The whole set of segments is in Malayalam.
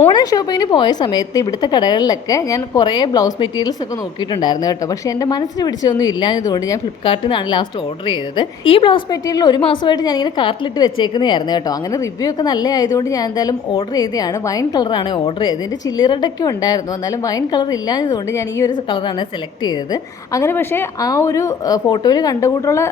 ഓണം ഷോപ്പിങ്ങിന് പോയ സമയത്ത് ഇവിടുത്തെ കടകളിലൊക്കെ ഞാൻ കുറേ ബ്ലൗസ് മെറ്റീരിയൽസ് ഒക്കെ നോക്കിയിട്ടുണ്ടായിരുന്നു കേട്ടോ. പക്ഷേ എന്റെ മനസ്സിന് പിടിച്ചതൊന്നും ഇല്ലാഞ്ഞതുകൊണ്ട് ഞാൻ ഫ്ലിപ്കാർട്ടിൽ നിന്നാണ് ലാസ്റ്റ് ഓർഡർ ചെയ്തത്. ഈ ബ്ലൗസ് മെറ്റീരിയൽ ഒരു മാസമായിട്ട് ഞാനിങ്ങനെ കാർട്ടിലിട്ട് വെച്ചേക്കുന്നതായിരുന്നു കേട്ടോ. അങ്ങനെ റിവ്യൂ ഒക്കെ നല്ല ആയതുകൊണ്ട് ഞാൻ എന്തായാലും ഓർഡർ ചെയ്തതാണ്. വൈൻ കളറാണ് ഓർഡർ ചെയ്തത്. ഇതിന്റെ ചില്ലി ഉണ്ടായിരുന്നു. എന്നാലും വൈൻ കളർ ഇല്ലാഞ്ഞതുകൊണ്ട് ഞാൻ ഈ ഒരു കളറാണ് സെലക്ട് ചെയ്തത്. അങ്ങനെ പക്ഷേ ആ ഒരു ഫോട്ടോയിൽ കണ്ടുകൂട്ടുള്ള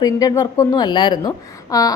പ്രിന്റഡ് വർക്കൊന്നും അല്ലായിരുന്നു.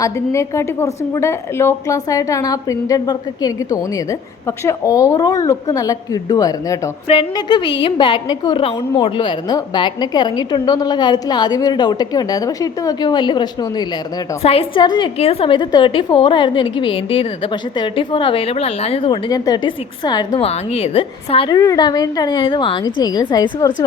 അതിനേക്കാട്ടി കുറച്ചും കൂടെ ലോ ക്ലാസ് ആയിട്ടാണ് ആ പ്രിന്റഡ് വർക്കൊക്കെ എനിക്ക് തോന്നിയത്. പക്ഷേ ഓവറോൾ ലുക്ക് നല്ല കിഡുമായിരുന്നു കേട്ടോ. ഫ്രണ്ട് നെക്ക് വിയും ബാക്ക് നെക്ക് ഒരു റൗണ്ട് മോഡലും ആയിരുന്നു. ബാക്ക് നെക്ക് ഇറങ്ങിയിട്ടുണ്ടോ എന്നുള്ള കാര്യത്തിൽ ആദ്യമേ ഒരു ഡൗട്ടൊക്കെ ഉണ്ടായിരുന്നു. പക്ഷെ ഇട്ട് നോക്കിയപ്പോൾ വലിയ പ്രശ്നമൊന്നും ഇല്ലായിരുന്നു കേട്ടോ. സൈസ് ചാർജ് ചെക്ക് ചെയ്ത സമയത്ത് തേർട്ടി ഫോർ ആയിരുന്നു എനിക്ക് വേണ്ടിയിരുന്നത്. പക്ഷെ തേർട്ടി ഫോർ അവൈലബിൾ അല്ലാഞ്ഞതുകൊണ്ട് ഞാൻ തേർട്ടി സിക്സ് ആയിരുന്നു വാങ്ങിയത്. സാരിയുടെ ഇടാൻ വേണ്ടിയിട്ടാണ് ഞാനിത് വാങ്ങിച്ചെങ്കിൽ സൈസ് കുറച്ച്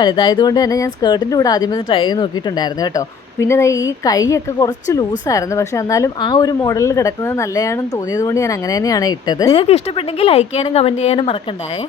വലുതായതുകൊണ്ട് തന്നെ ഞാൻ സ്കേർട്ടിന്റെ കൂടെ ആദ്യമേ ഒന്ന് ട്രൈ ചെയ്ത് നോക്കിയിട്ടുണ്ടായിരുന്നു കേട്ടോ. പിന്നെ ഈ കൈയൊക്കെ കുറച്ച് ലൂസായിരുന്നു. പക്ഷെ എന്നാലും ആ ഒരു മോഡലിൽ കിടക്കുന്നത് നല്ലതാണെന്ന് തോന്നിയത് കൊണ്ട് ഞാൻ അങ്ങനെ തന്നെയാണ് ഇട്ടത്. നിങ്ങൾക്ക് ഇഷ്ടപ്പെട്ടെങ്കിൽ ലൈക്ക് ചെയ്യാനും കമന്റ് ചെയ്യാനും മറക്കണ്ടായേ.